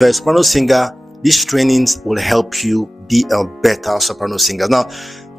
you're a soprano singer, these trainings will help you be a better soprano singer. Now,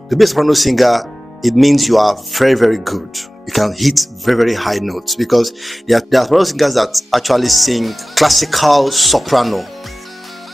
to be a soprano singer, it means you are very, very good. You can hit very, very high notes because there are, there are soprano singers that actually sing classical soprano,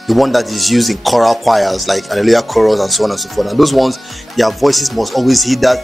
the one that is used in choral choirs like Hallelujah chorus and so on and so forth. And those ones, their voices must always hit that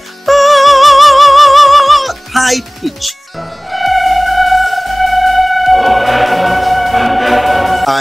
high pitch.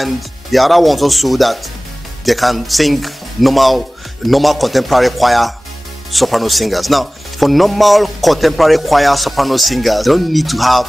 And the other ones also that they can sing normal normal contemporary choir soprano singers. Now for normal contemporary choir soprano singers they don't need to have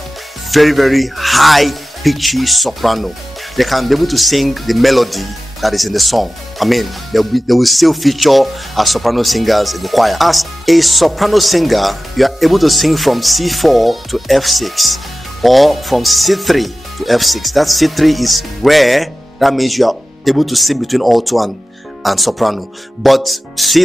very very high pitchy soprano. They can be able to sing the melody that is in the song. I mean be, they will still feature as soprano singers in the choir. As a soprano singer you are able to sing from c4 to f6 or from c3 to F6. That C3 is rare. That means you are able to sing between alto and and soprano. But C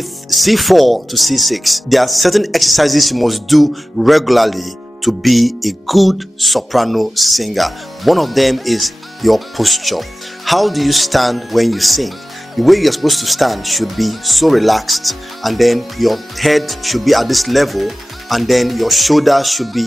C4 to C6, there are certain exercises you must do regularly to be a good soprano singer. One of them is your posture. How do you stand when you sing? The way you're supposed to stand should be so relaxed, and then your head should be at this level, and then your shoulders should be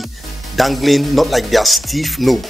dangling, not like they are stiff. No,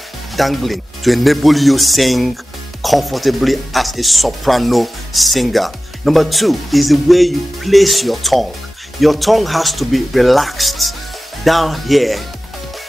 dangling to enable you sing comfortably as a soprano singer. Number two is the way you place your tongue. Your tongue has to be relaxed down here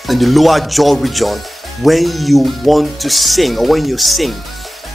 in the lower jaw region when you want to sing or when you sing.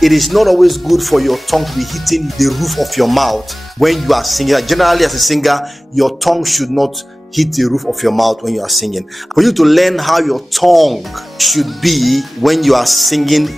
It is not always good for your tongue to be hitting the roof of your mouth when you are singing. Generally, as a singer, your tongue should not hit the roof of your mouth when you are singing. For you to learn how your tongue should be when you are singing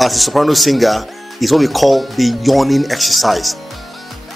as a soprano singer is what we call the yawning exercise.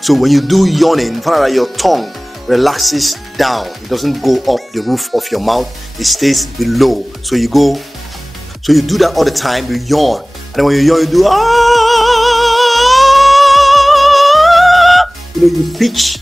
So when you do yawning, find out that your tongue relaxes down. It doesn't go up the roof of your mouth. It stays below. So you go, so you do that all the time. You yawn, and then when you yawn, you do ah. You know, you pitch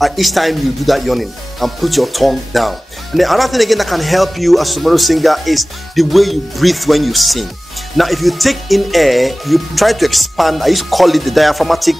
at each time you do that yawning and put your tongue down. And the other thing again that can help you as a soprano singer is the way you breathe when you sing. Now, if you take in air, you try to expand. I used to call it the diaphragmatic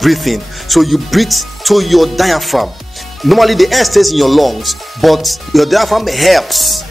breathing. So you breathe to your diaphragm. Normally, the air stays in your lungs, but your diaphragm helps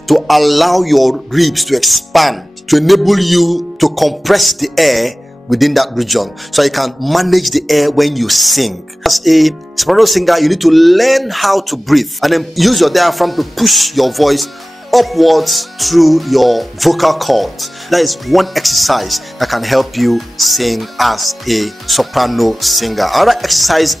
to allow your ribs to expand to enable you to compress the air within that region so you can manage the air when you sing. As a soprano singer you need to learn how to breathe and then use your diaphragm to push your voice upwards through your vocal cords. That is one exercise that can help you sing as a soprano singer. Another exercise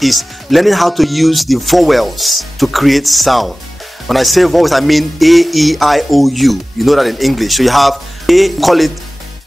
is learning how to use the vowels to create sound. When i say vowels i mean a e i o u. You know that in english. So you have a call it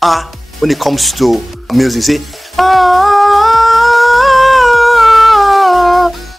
a when it comes to music. Say ah.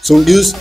So use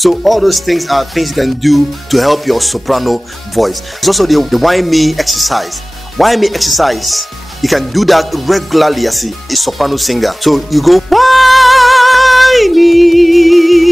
So all those things are things you can do to help your soprano voice. It's also the, the why me exercise. Why me exercise? You can do that regularly as a, soprano singer. So you go why me?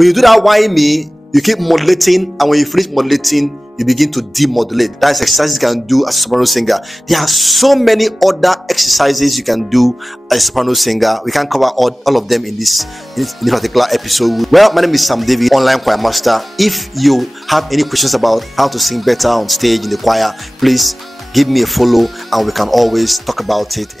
When you do that why me, you keep modulating, and when you finish modulating, you begin to demodulate. That's exercises you can do as a soprano singer. There are so many other exercises you can do as a soprano singer. We can't cover all, all of them in this, in this, in this particular episode. Well, my name is Psalm David, online choir master. If you have any questions about how to sing better on stage in the choir, please give me a follow and we can always talk about it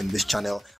in this channel.